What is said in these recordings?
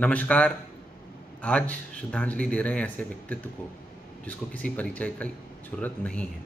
नमस्कार। आज श्रद्धांजलि दे रहे हैं ऐसे व्यक्तित्व को, जिसको किसी परिचय की ज़रूरत नहीं है।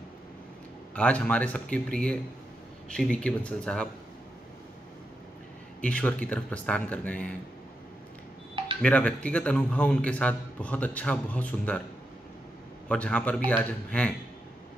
आज हमारे सबके प्रिय श्री वी के बंसल साहब ईश्वर की तरफ़ प्रस्थान कर गए हैं। मेरा व्यक्तिगत अनुभव उनके साथ बहुत अच्छा बहुत सुंदर, और जहाँ पर भी आज हम हैं,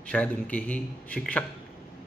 शायद उनके ही शिक्षक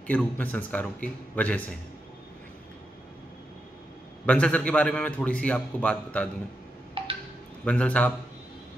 के रूप में संस्कारों की वजह से हैं। बंसल सर के बारे में मैं थोड़ी सी आपको बात बता दूँ। बंसल साहब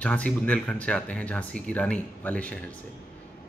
झांसी बुंदेलखंड से आते हैं, झांसी की रानी वाले शहर से।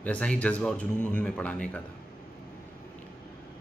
वैसा ही जज्बा और जुनून उनमें पढ़ाने का था।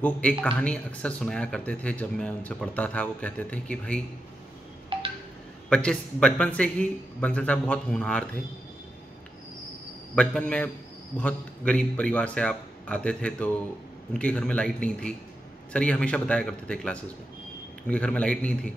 वो एक कहानी अक्सर सुनाया करते थे, जब मैं उनसे पढ़ता था, वो कहते थे कि भाई बच्चे बचपन से ही बंसल साहब बहुत होनहार थे। बचपन में बहुत गरीब परिवार से आप आते थे तो उनके घर में लाइट नहीं थी। सर ये हमेशा बताया करते थे क्लासेस में। उनके घर में लाइट नहीं थी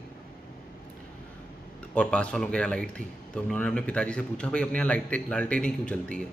और पास वालों के यहाँ लाइट थी तो उन्होंने अपने पिताजी से पूछा, भाई, अपने यहाँ लाइट, लालटेन ही क्यों चलती है?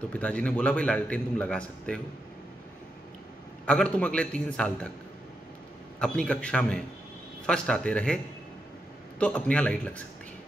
तो पिताजी ने बोला, भाई, लालटेन तुम लगा सकते हो। अगर तुम अगले तीन साल तक अपनी कक्षा में फ़र्स्ट आते रहे तो अपने यहाँ लाइट लग सकती है।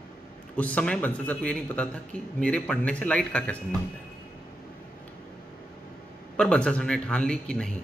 उस समय बंसल सर को ये नहीं पता था कि मेरे पढ़ने से लाइट का क्या संबंध है। पर बंसल सर ने ठान ली कि नहीं,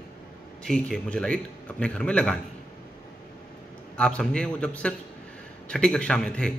ठीक है, मुझे लाइट अपने घर में लगानी आप समझें, वो जब सिर्फ़ छठी कक्षा में थे,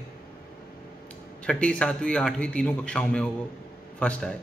छठी, सातवीं, आठवीं तीनों कक्षाओं में वो फ़र्स्ट आए,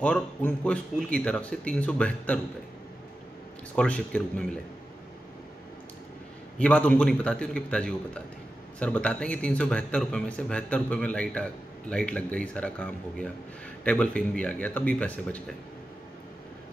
और उनको स्कूल की तरफ़ से तीन सौ बहत्तर रुपये स्कॉलरशिप के रूप में मिले। ये बात उनको नहीं बताती, उनके पिताजी को बताते। सर, बताते हैं कि तीन सौ बहत्तर रुपये में से बहत्तर रुपये में लाइट आ लाइट लग गई, सारा काम हो गया टेबल फ़ैन भी आ गया, तब भी पैसे बच गए।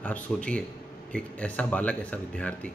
आप सोचिए, एक ऐसा बालक, ऐसा विद्यार्थी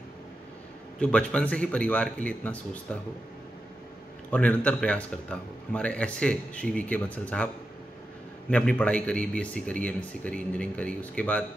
जो बचपन से ही परिवार के लिए इतना सोचता हो और निरंतर प्रयास करता हो। हमारे ऐसे श्री वी के बंसल साहब ने अपनी पढ़ाई करी बीएससी करी एमएससी करी इंजीनियरिंग करी, उसके बाद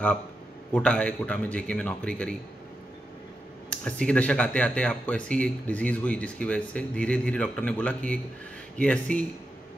आप कोटा आए, कोटा में जेके में नौकरी करी। अस्सी के दशक आते आते आपको ऐसी एक डिज़ीज़ हुई जिसकी वजह से धीरे धीरे डॉक्टर ने बोला कि एक, ये ऐसी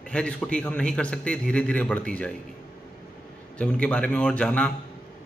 है जिसको ठीक हम नहीं कर सकते धीरे धीरे बढ़ती जाएगी। जब उनके बारे में और जाना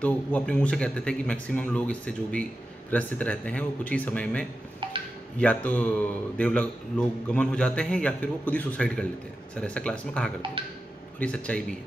तो वो अपने मुँह से कहते थे कि मैक्सिमम लोग इससे जो भी ग्रसित रहते हैं, वो कुछ ही समय में या तो देवलग लोग गमन हो जाते हैं या फिर वो खुद ही सुसाइड कर लेते हैं। सर, ऐसा क्लास में कहा करते हैं। और ये सच्चाई भी है।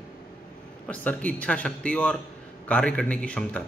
पर सर की इच्छा, शक्ति और कार्य करने की क्षमता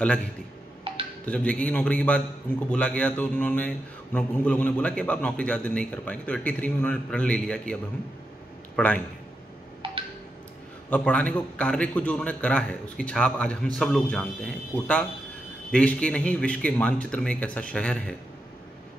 अलग ही थी। तो जब जेके की नौकरी के बाद उनको बोला गया तो उन्होंने, उनको लोगों ने बोला कि अब आप नौकरी ज़्यादा दिन नहीं कर पाएँगे। तो एट्टी थ्री में उन्होंने प्रण ले लिया कि अब हम पढ़ाएँगे। और पढ़ाने को, कार्य को जो उन्होंने करा है, उसकी छाप आज हम सब लोग जानते हैं। कोटा देश के नहीं, विश्व के मानचित्र में एक ऐसा शहर है,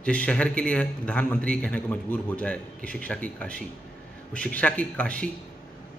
जिस शहर के लिए प्रधानमंत्री कहने को मजबूर हो जाए कि शिक्षा की काशी, वो शिक्षा की काशी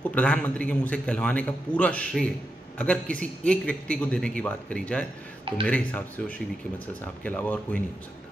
को प्रधानमंत्री के मुँह से कहलवाने का पूरा श्रेय अगर किसी एक व्यक्ति को देने की बात करी जाए तो मेरे हिसाब से वो श्री वी के बंसल साहब के अलावा और कोई नहीं हो सकता।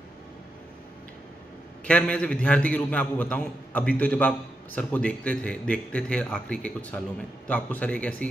खैर, मैं एज ए विद्यार्थी के रूप में आपको बताऊँ, अभी तो जब आप सर को देखते थे देखते थे आखिरी के कुछ सालों में तो आपको सर एक ऐसी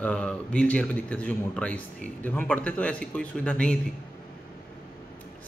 व्हील चेयर पर दिखते थे जो मोटराइज थी। जब हम पढ़ते तो ऐसी कोई सुविधा नहीं थी।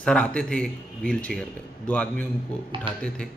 सर आते थे एक व्हील चेयर पर दो आदमी उनको उठाते थे,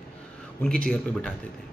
उनकी चेयर पर बिठाते थे।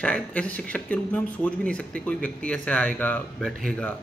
शायद ऐसे शिक्षक के रूप में हम सोच भी नहीं सकते कोई व्यक्ति ऐसे आएगा, बैठेगा।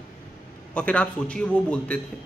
और फिर आप सोचिए, वो बोलते थे।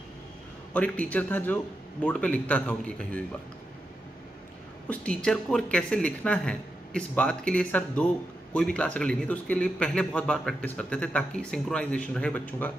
और एक टीचर था जो बोर्ड पे लिखता था उनकी कही हुई बात। उस टीचर को और कैसे लिखना है, इस बात के लिए सर दो कोई भी क्लास अगर लेनी है तो उसके लिए पहले बहुत बार प्रैक्टिस करते थे, ताकि सिंक्रोनाइजेशन रहे बच्चों का,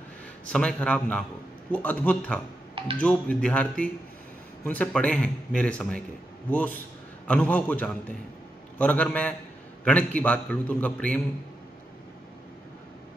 समय खराब ना हो। वो अद्भुत था। जो विद्यार्थी उनसे पढ़े हैं मेरे समय के, वो उस अनुभव को जानते हैं। और अगर मैं गणित की बात करूँ तो उनका प्रेम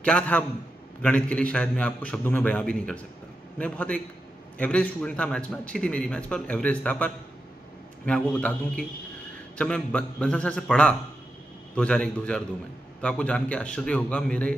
क्या था गणित के लिए, शायद मैं आपको शब्दों में बयां भी नहीं कर सकता। मैं बहुत एक एवरेज स्टूडेंट था मैथ्स में, अच्छी थी मेरी मैथ्स पर एवरेज था, पर मैं आपको बता दूँ कि जब मैं बंसल सर से पढ़ा 2001 2002 में। तो आपको जान के आश्चर्य होगा, मेरे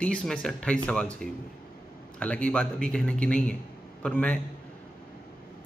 30 में से 28 सवाल सही हुए। हालाँकि ये बात अभी कहने की नहीं है, पर मैं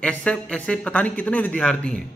ऐसे ऐसे पता नहीं कितने विद्यार्थी हैं,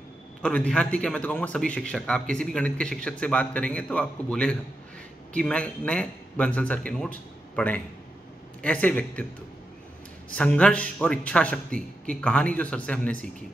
और विद्यार्थी क्या मैं तो कहूँगा सभी शिक्षक। आप किसी भी गणित के शिक्षक से बात करेंगे तो आपको बोलेगा कि मैंने बंसल सर के नोट्स पढ़े हैं। ऐसे व्यक्तित्व, संघर्ष और इच्छा शक्ति की कहानी जो सर से हमने सीखी।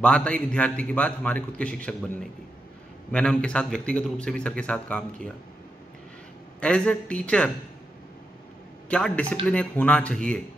बात आई विद्यार्थी की बात हमारे खुद के शिक्षक बनने की। मैंने उनके साथ व्यक्तिगत रूप से भी सर के साथ काम किया। एज ए टीचर क्या डिसिप्लिन एक होना चाहिए?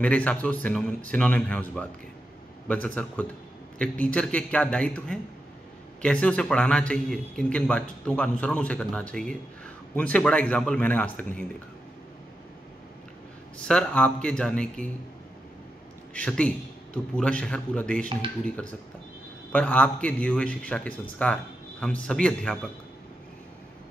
मेरे हिसाब से वो सिनोनिम है उस बात के। बंसल सर खुद। एक टीचर के क्या दायित्व हैं? कैसे उसे पढ़ाना चाहिए? किन किन बातों का अनुसरण उसे करना चाहिए? उनसे बड़ा एग्ज़ाम्पल मैंने आज तक नहीं देखा। सर, आपके जाने की क्षति तो पूरा शहर, पूरा देश नहीं पूरी कर सकता। पर आपके दिए हुए शिक्षा के संस्कार हम सभी अध्यापक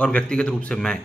और व्यक्तिगत रूप से मैं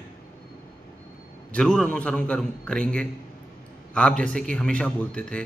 ज़रूर अनुसरण कर, करेंगे। आप जैसे कि हमेशा बोलते थे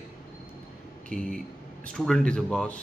कि स्टूडेंट इज़ अ बॉस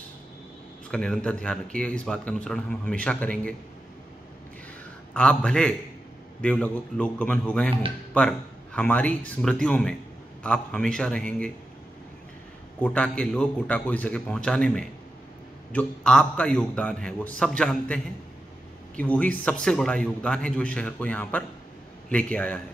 उसका निरंतर ध्यान रखिए इस बात का अनुसरण हम हमेशा करेंगे। आप भले देव लोक गमन हो गए हों पर हमारी स्मृतियों में आप हमेशा रहेंगे। कोटा के लोग कोटा को इस जगह पहुँचाने में जो आपका योगदान है, वो सब जानते हैं कि वही सबसे बड़ा योगदान है जो शहर को यहाँ पर लेके आया है।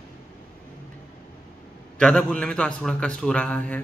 ज़्यादा बोलने में तो आज थोड़ा कष्ट हो रहा है,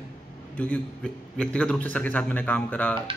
क्योंकि व्यक्तिगत रूप से सर के साथ मैंने काम करा,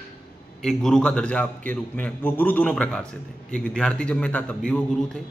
एक गुरु का दर्जा आपके रूप में, वो गुरु दोनों प्रकार से थे। एक विद्यार्थी जब मैं था, तब भी वो गुरु थे,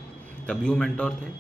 तब भी वो मेंटोर थे।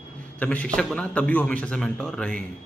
जब मैं शिक्षक बना, तब भी वो हमेशा से मेंटोर रहे हैं।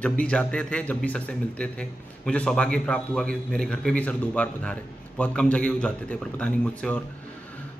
जब भी जाते थे, जब भी सर से मिलते थे, मुझे सौभाग्य प्राप्त हुआ कि मेरे घर पे भी सर दो बार पधारे। बहुत कम जगह जाते थे पर पता नहीं मुझसे और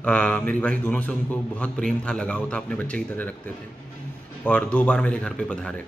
आ, मेरी वाइफ दोनों से उनको बहुत प्रेम था लगाव था अपने बच्चे की तरह रखते थे। और दो बार मेरे घर पे पधारे।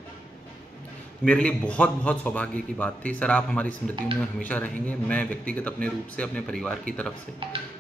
मेरे लिए बहुत बहुत सौभाग्य की बात थी। सर आप हमारी स्मृतियों में हमेशा रहेंगे। मैं व्यक्तिगत अपने रूप से अपने परिवार की तरफ़ से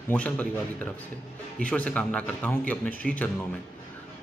मोशन परिवार की तरफ़ से ईश्वर से कामना करता हूँ कि अपने श्री चरणों में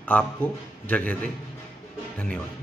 आपको जगह दे। धन्यवाद।